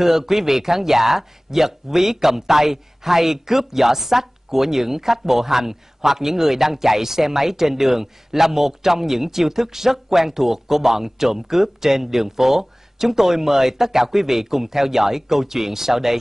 Thưa quý vị khán giả, giật ví cầm tay hay cướp giỏ sách của những khách bộ hành hoặc những người đang chạy xe máy trên đường là một trong những chiêu thức rất quen thuộc của bọn trộm cướp trên đường phố. Chúng tôi mời tất cả quý vị cùng theo dõi câu chuyện sau đây.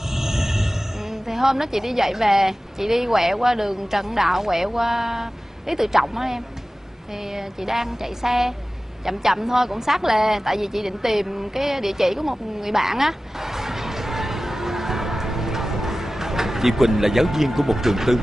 Ừ, thì hôm đó chị đi dậy về, chị đi quẹo qua đường Trần Đạo, quẹo qua Lý Tự Trọng đó em. Thì ờ, chị đang chạy xe, chậm chậm thôi cũng sát lề, tại vì chị định tìm cái địa chỉ của một người bạn á. Chị Quỳnh là giáo viên của một trường tư.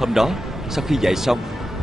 Hôm đó sau khi dạy xong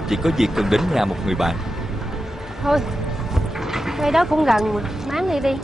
Chị có việc cần đến nhà một người bạn. Thôi Ngay đó cũng gần mà. Máng đi đi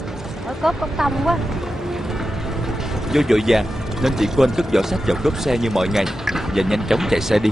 Ở cốp có công quá. Do vội vàng Nên chị quên cất giỏ sách vào cốp xe như mọi ngày Và nhanh chóng chạy xe đi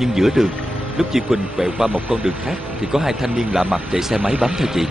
Nhưng giữa đường, Lúc chị Quỳnh quẹo qua một con đường khác Thì có hai thanh niên lạ mặt chạy xe máy bám theo chị.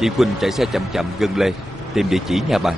Chị Quỳnh chạy xe chậm chậm gần lề, Tìm địa chỉ nhà bạn.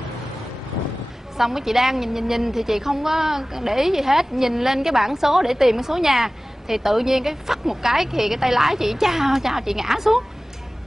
Xong cái chị đang nhìn nhìn nhìn thì chị không có để ý gì hết. Nhìn lên cái bảng số để tìm cái số nhà Thì tự nhiên cái phắt một cái thì cái tay lái chị chao chao chị ngã xuống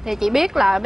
thì chị biết là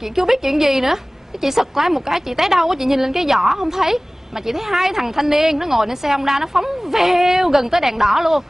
chị chưa biết chuyện gì nữa. Chị sực lại một cái chị té đâu quá chị nhìn lên cái giỏ không thấy. Mà chị thấy hai thằng thanh niên nó ngồi lên xe Honda nó phóng vèo gần tới đèn đỏ luôn.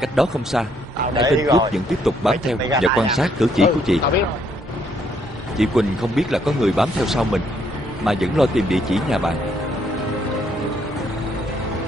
Cách đó không xa hai tên cướp vẫn tiếp tục bám theo và quan sát cử chỉ của chị. chị Quỳnh không biết là có người bám theo sau mình mà vẫn lo tìm địa chỉ nhà bạn.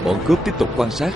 Bọn cướp tiếp tục quan sát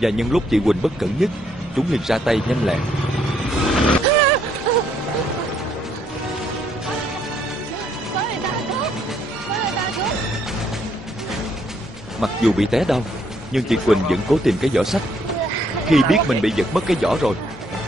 và nhân lúc chị Quỳnh bất cẩn nhất chúng liền ra tay nhanh lẹ Mặc dù bị té đau, Nhưng chị Quỳnh vẫn cố tìm cái giỏ sách. Khi biết mình bị giật mất cái giỏ rồi,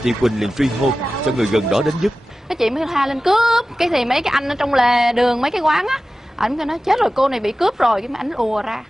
Chị Quỳnh liền truy hô cho người gần đó đến giúp. Cái chị mới la lên cướp, Cái thì mấy cái anh ở trong lề đường, mấy cái quán á, Ảnh cứ nói, chết rồi, cô này bị cướp rồi. Cái mà ảnh ùa ra.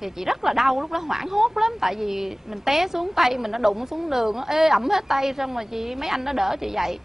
Thì chị rất là đau, lúc đó hoảng hốt lắm, Tại vì mình té xuống tay, mình nó đụng xuống đường nó ê, ẩm hết tay, Xong rồi chị, mấy anh nó đỡ chị dậy.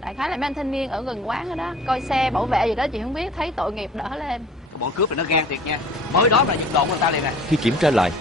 Đại khái là mấy anh thanh niên ở gần quán đó, Coi xe, bảo vệ gì đó, chị không biết, Thấy tội nghiệp đỡ lên bọn cướp thì nó gan thiệt nha. Mới đó là giật lộn người ta liền nè khi kiểm tra lại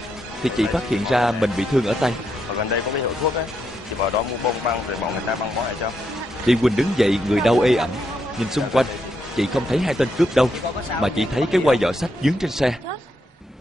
thì chị phát hiện ra mình bị thương ở tay. Ở gần đây có cái hiệu thuốc ấy. Chị vào đó mua bông băng rồi bọn người ta băng bó lại cho. Chị quỳnh đứng dậy người đau ê ẩm. Nhìn xung quanh chị không thấy hai tên cướp đâu mà chị thấy cái quai giỏ sách dướng trên xe.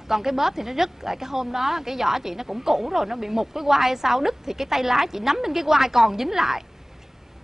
Còn cái bóp thì nó rứt lại. Cái hôm đó cái giỏ chị nó cũng cũ rồi nó bị mục cái quai sau đứt thì cái tay lái chị nắm lên cái quai còn dính lại.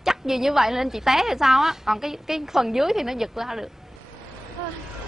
Chắc gì như vậy nên chị té hay sao á. Còn cái cái phần dưới thì nó giật ra được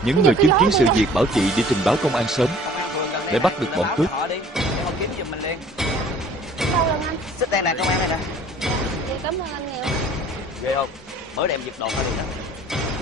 những người chứng kiến sự việc bảo chị đi trình báo công an sớm để bắt được bọn cướp. Xích đây nè, công an đây nè. Cảm ơn anh nhiều. Ghê không? Mới đem giật đồ ra liền.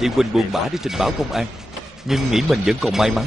Chị Quỳnh buồn bã đi trình báo công an, nhưng nghĩ mình vẫn còn may mắn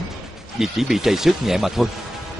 vì chỉ bị trầy xước nhẹ mà thôi.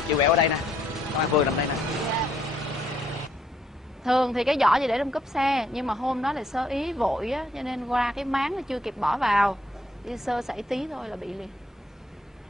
Chị quẹo ở đây nè, công an phường nằm đây nè. Thường thì cái giỏ gì để trong cốp xe Nhưng mà hôm đó là sơ ý vội á Cho nên qua cái máng nó chưa kịp bỏ vào đi sơ sẩy tí thôi là bị liền.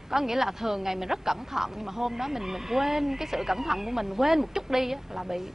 Có nghĩa là thường ngày mình rất cẩn thận nhưng mà hôm đó mình mình quên cái sự cẩn thận của mình quên một chút đi á, là bị.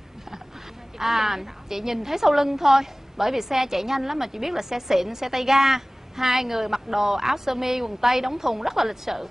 À chị nhìn thấy sau lưng thôi bởi vì xe chạy nhanh lắm mà chị biết là xe xịn xe tay ga. Hai người mặc đồ áo sơ mi quần tây đóng thùng rất là lịch sự.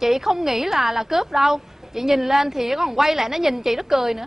Chị không nghĩ là là cướp đâu. Chị nhìn lên thì nó còn quay lại nó nhìn chị nó cười nữa.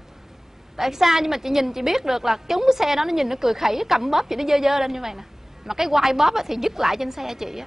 Tại xa nhưng mà chị nhìn chị biết được là chúng cái xe đó nó nhìn nó cười khẩy cầm bóp chị nó dơ dơ lên như vậy nè mà cái quai bóp thì dứt lại trên xe chị á.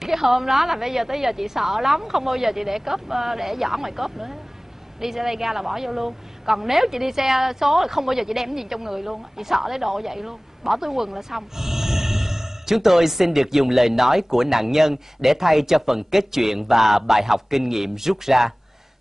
Cái hôm đó là bây giờ tới giờ chị sợ lắm không bao giờ chị để cốp ờ, để giỏ ngoài cốp nữa. Đi xe tay ga là bỏ vô luôn. Còn nếu chị đi xe số là không bao giờ chị đem gì trong người luôn chị sợ tới độ vậy luôn. Bỏ túi quần là xong. Chúng tôi xin được dùng lời nói của nạn nhân để thay cho phần kết chuyện và bài học kinh nghiệm rút ra.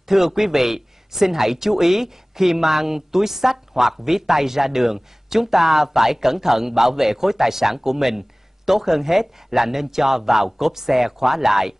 Thưa quý vị, xin hãy chú ý khi mang túi sách hoặc ví tay ra đường, chúng ta phải cẩn thận bảo vệ khối tài sản của mình tốt hơn hết là nên cho vào cốp xe khóa lại.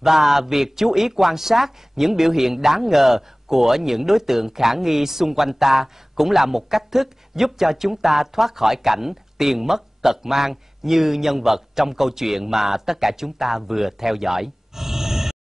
Và việc chú ý quan sát những biểu hiện đáng ngờ của những đối tượng khả nghi xung quanh ta cũng là một cách thức giúp cho chúng ta thoát khỏi cảnh tiền mất tật mang như nhân vật trong câu chuyện mà tất cả chúng ta vừa theo dõi.